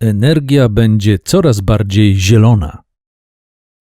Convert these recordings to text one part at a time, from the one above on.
energia będzie coraz bardziej zielona.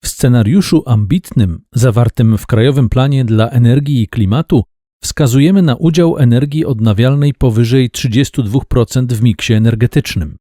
W scenariuszu ambitnym, zawartym w Krajowym Planie dla Energii i Klimatu, wskazujemy na udział energii odnawialnej powyżej 32% w miksie energetycznym.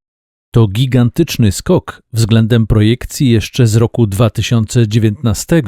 To gigantyczny skok względem projekcji jeszcze z roku 2019,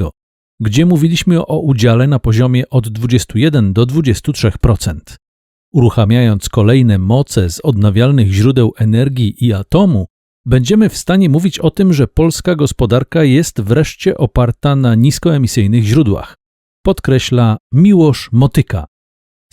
gdzie mówiliśmy o udziale na poziomie od 21 do 23%. Uruchamiając kolejne moce z odnawialnych źródeł energii i atomu, będziemy w stanie mówić o tym, że polska gospodarka jest wreszcie oparta na niskoemisyjnych źródłach, podkreśla Miłosz Motyka.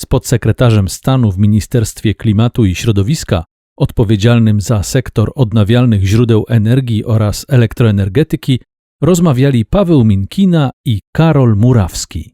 Z podsekretarzem stanu w Ministerstwie Klimatu i Środowiska, odpowiedzialnym za sektor odnawialnych źródeł energii oraz elektroenergetyki, rozmawiali Paweł Minkina i Karol Murawski.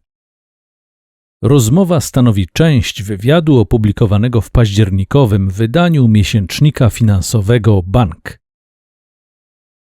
Rozmowa stanowi część wywiadu opublikowanego w październikowym wydaniu miesięcznika finansowego Bank.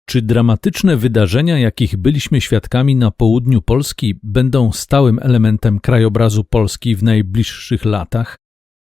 Czy dramatyczne wydarzenia, jakich byliśmy świadkami na południu Polski, będą stałym elementem krajobrazu Polski w najbliższych latach?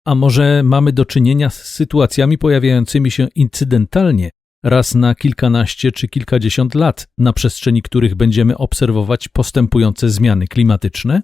A może mamy do czynienia z sytuacjami pojawiającymi się incydentalnie, raz na kilkanaście czy kilkadziesiąt lat, na przestrzeni których będziemy obserwować postępujące zmiany klimatyczne?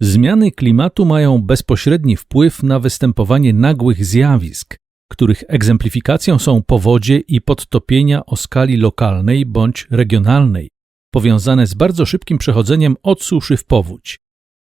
Zmiany klimatu mają bezpośredni wpływ na występowanie nagłych zjawisk, których egzemplifikacją są powodzie i podtopienia o skali lokalnej bądź regionalnej, powiązane z bardzo szybkim przechodzeniem od suszy w powódź.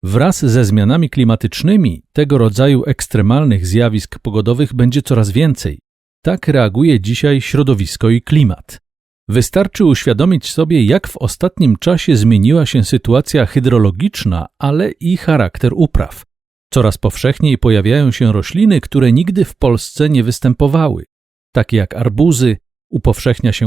Wraz ze zmianami klimatycznymi tego rodzaju ekstremalnych zjawisk pogodowych będzie coraz więcej. Tak reaguje dzisiaj środowisko i klimat. Wystarczy uświadomić sobie, jak w ostatnim czasie zmieniła się sytuacja hydrologiczna, ale i charakter upraw. Coraz powszechniej pojawiają się rośliny, które nigdy w Polsce nie występowały, takie jak arbuzy, upowszechnia się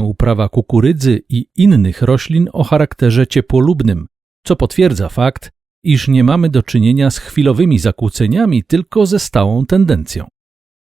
uprawa kukurydzy i innych roślin o charakterze ciepłolubnym, co potwierdza fakt, iż nie mamy do czynienia z chwilowymi zakłóceniami, tylko ze stałą tendencją.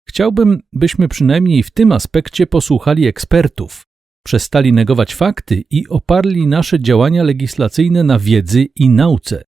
Chciałbym, byśmy przynajmniej w tym aspekcie posłuchali ekspertów, przestali negować fakty i oparli nasze działania legislacyjne na wiedzy i nauce.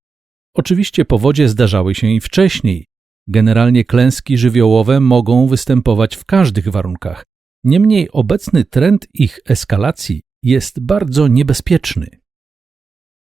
Oczywiście powodzie zdarzały się i wcześniej. Generalnie klęski żywiołowe mogą występować w każdych warunkach. Niemniej obecny trend ich eskalacji jest bardzo niebezpieczny.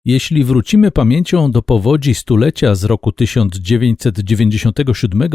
Jeśli wrócimy pamięcią do powodzi stulecia z roku 1997,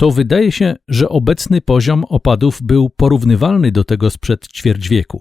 to wydaje się, że obecny poziom opadów był porównywalny do tego sprzed ćwierć wieku.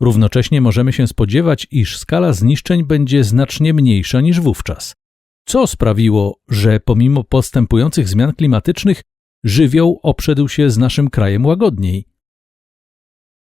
Równocześnie możemy się spodziewać, iż skala zniszczeń będzie znacznie mniejsza niż wówczas. Co sprawiło, że pomimo postępujących zmian klimatycznych żywioł obszedł się z naszym krajem łagodniej?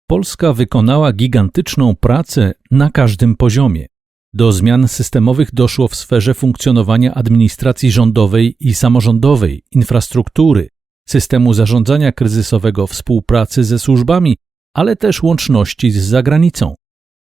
Polska wykonała gigantyczną pracę na każdym poziomie. Do zmian systemowych doszło w sferze funkcjonowania administracji rządowej i samorządowej, infrastruktury, systemu zarządzania kryzysowego, współpracy ze służbami, ale też łączności z zagranicą.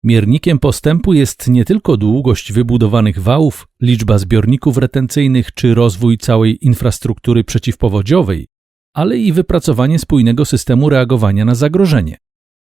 Miernikiem postępu jest nie tylko długość wybudowanych wałów, liczba zbiorników retencyjnych czy rozwój całej infrastruktury przeciwpowodziowej, ale i wypracowanie spójnego systemu reagowania na zagrożenie.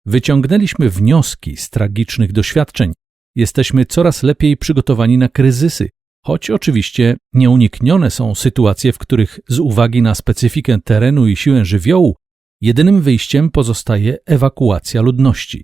Wyciągnęliśmy wnioski z tragicznych doświadczeń. Jesteśmy coraz lepiej przygotowani na kryzysy, choć oczywiście nieuniknione są sytuacje, w których z uwagi na specyfikę terenu i siłę żywiołu, jedynym wyjściem pozostaje ewakuacja ludności.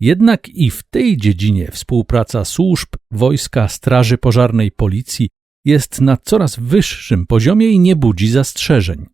Jednak i w tej dziedzinie współpraca służb, wojska, straży pożarnej, policji jest na coraz wyższym poziomie i nie budzi zastrzeżeń.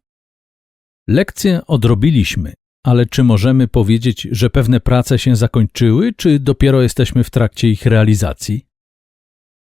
Lekcje odrobiliśmy, ale czy możemy powiedzieć, że pewne prace się zakończyły, czy dopiero jesteśmy w trakcie ich realizacji?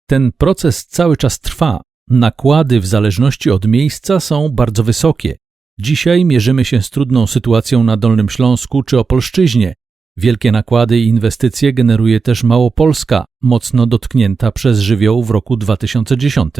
Ten proces cały czas trwa. Nakłady w zależności od miejsca są bardzo wysokie. Dzisiaj mierzymy się z trudną sytuacją na Dolnym Śląsku czy Opolszczyźnie, Wielkie nakłady i inwestycje generuje też Małopolska, mocno dotknięta przez żywioł w roku 2010.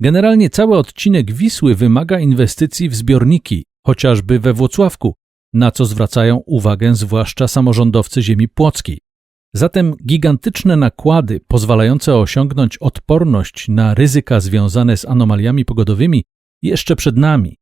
Generalnie cały odcinek Wisły wymaga inwestycji w zbiorniki, chociażby we Włocławku, na co zwracają uwagę zwłaszcza samorządowcy ziemi płockiej. Zatem gigantyczne nakłady pozwalające osiągnąć odporność na ryzyka związane z anomaliami pogodowymi jeszcze przed nami.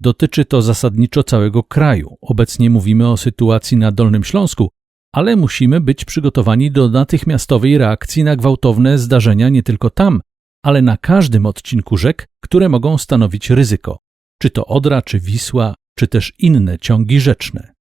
Dotyczy to zasadniczo całego kraju. Obecnie mówimy o sytuacji na Dolnym Śląsku, ale musimy być przygotowani do natychmiastowej reakcji na gwałtowne zdarzenia nie tylko tam, ale na każdym odcinku rzek, które mogą stanowić ryzyko, czy to Odra, czy Wisła, czy też inne ciągi rzeczne.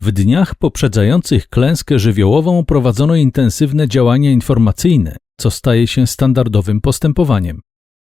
W dniach poprzedzających klęskę żywiołową prowadzono intensywne działania informacyjne, co staje się standardowym postępowaniem.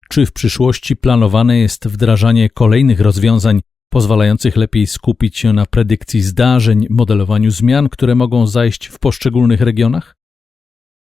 Czy w przyszłości planowane jest wdrażanie kolejnych rozwiązań pozwalających lepiej skupić się na predykcji zdarzeń, modelowaniu zmian, które mogą zajść w poszczególnych regionach?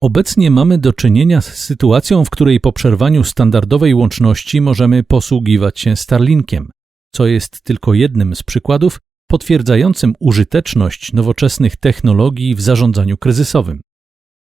Obecnie mamy do czynienia z sytuacją, w której po przerwaniu standardowej łączności możemy posługiwać się Starlinkiem, co jest tylko jednym z przykładów potwierdzającym użyteczność nowoczesnych technologii w zarządzaniu kryzysowym.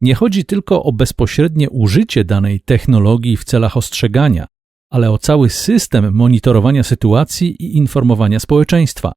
Nie chodzi tylko o bezpośrednie użycie danej technologii w celach ostrzegania, ale o cały system monitorowania sytuacji i informowania społeczeństwa.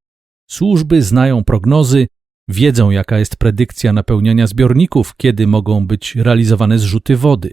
Służby znają prognozy, wiedzą jaka jest predykcja napełniania zbiorników, kiedy mogą być realizowane zrzuty wody.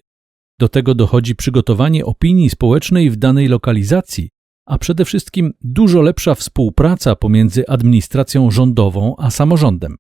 Do tego dochodzi przygotowanie opinii społecznej w danej lokalizacji, a przede wszystkim dużo lepsza współpraca pomiędzy administracją rządową a samorządem.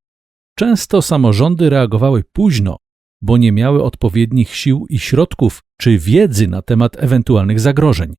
Często samorządy reagowały późno, bo nie miały odpowiednich sił i środków czy wiedzy na temat ewentualnych zagrożeń.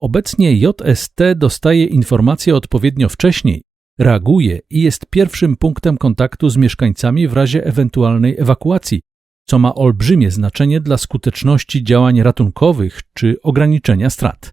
Obecnie JST dostaje informacje odpowiednio wcześniej, reaguje i jest pierwszym punktem kontaktu z mieszkańcami w razie ewentualnej ewakuacji, co ma olbrzymie znaczenie dla skuteczności działań ratunkowych czy ograniczenia strat.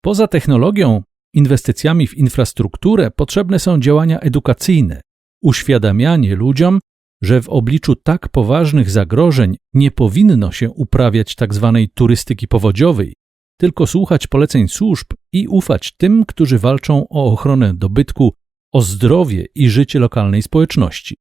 Poza technologią, inwestycjami w infrastrukturę potrzebne są działania edukacyjne, uświadamianie ludziom, że w obliczu tak poważnych zagrożeń nie powinno się uprawiać tzw. Tak turystyki powodziowej, tylko słuchać poleceń służb i ufać tym, którzy walczą o ochronę dobytku, o zdrowie i życie lokalnej społeczności.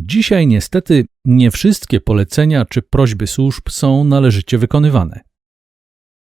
Dzisiaj niestety nie wszystkie polecenia czy prośby służb są należycie wykonywane.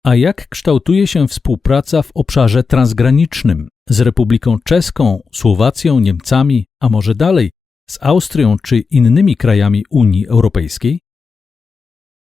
A jak kształtuje się współpraca w obszarze transgranicznym z Republiką Czeską, Słowacją, Niemcami, a może dalej z Austrią czy innymi krajami Unii Europejskiej?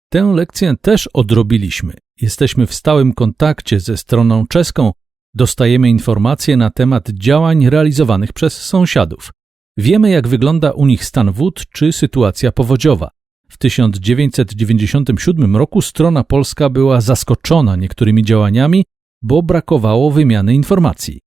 Tę lekcję też odrobiliśmy. Jesteśmy w stałym kontakcie ze stroną czeską, dostajemy informacje na temat działań realizowanych przez sąsiadów. Wiemy, jak wygląda u nich stan wód czy sytuacja powodziowa. W 1997 roku strona polska była zaskoczona niektórymi działaniami, bo brakowało wymiany informacji.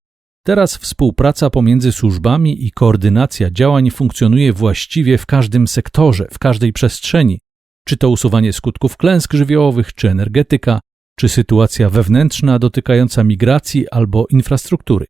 Teraz współpraca pomiędzy służbami i koordynacja działań funkcjonuje właściwie w każdym sektorze, w każdej przestrzeni, czy to usuwanie skutków klęsk żywiołowych, czy energetyka, czy sytuacja wewnętrzna dotykająca migracji albo infrastruktury.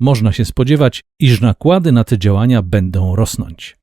Można się spodziewać, iż nakłady na te działania będą rosnąć.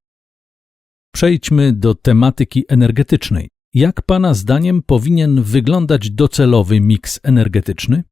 Przejdźmy do tematyki energetycznej. Jak Pana zdaniem powinien wyglądać docelowy miks energetyczny?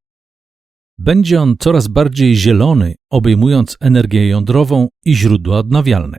Będzie on coraz bardziej zielony, obejmując energię jądrową i źródła odnawialne.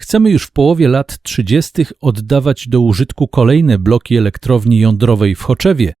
Chcemy już w połowie lat 30. oddawać do użytku kolejne bloki elektrowni jądrowej w Choczewie,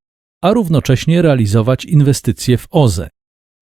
a równocześnie realizować inwestycje w OZE.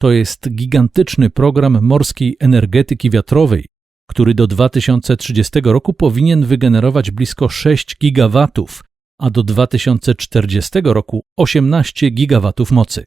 To jest gigantyczny program morskiej energetyki wiatrowej, który do 2030 roku powinien wygenerować blisko 6 gigawatów, a do 2040 roku 18 gigawatów mocy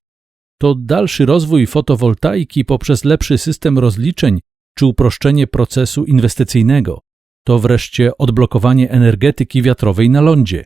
to dalszy rozwój fotowoltaiki poprzez lepszy system rozliczeń czy uproszczenie procesu inwestycyjnego. To wreszcie odblokowanie energetyki wiatrowej na lądzie.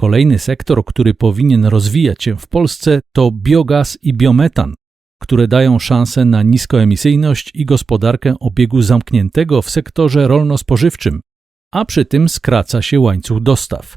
Kolejny sektor, który powinien rozwijać się w Polsce, to biogaz i biometan, które dają szansę na niskoemisyjność i gospodarkę obiegu zamkniętego w sektorze rolno-spożywczym, a przy tym skraca się łańcuch dostaw.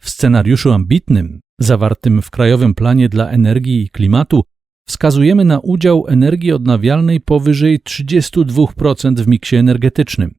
W scenariuszu ambitnym, zawartym w Krajowym Planie dla Energii i Klimatu, wskazujemy na udział energii odnawialnej powyżej 32% w miksie energetycznym.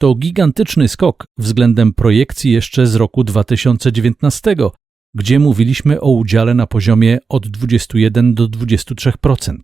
To gigantyczny skok względem projekcji jeszcze z roku 2019, gdzie mówiliśmy o udziale na poziomie od 21 do 23%.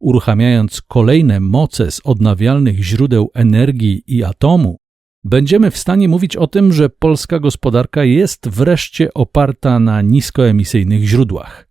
Uruchamiając kolejne moce z odnawialnych źródeł energii i atomu, będziemy w stanie mówić o tym, że polska gospodarka jest wreszcie oparta na niskoemisyjnych źródłach.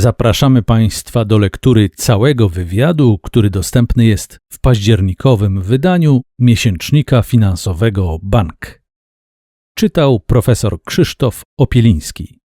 Zapraszamy Państwa do lektury całego wywiadu, który dostępny jest w październikowym wydaniu miesięcznika finansowego Bank. Czytał profesor Krzysztof Opieliński.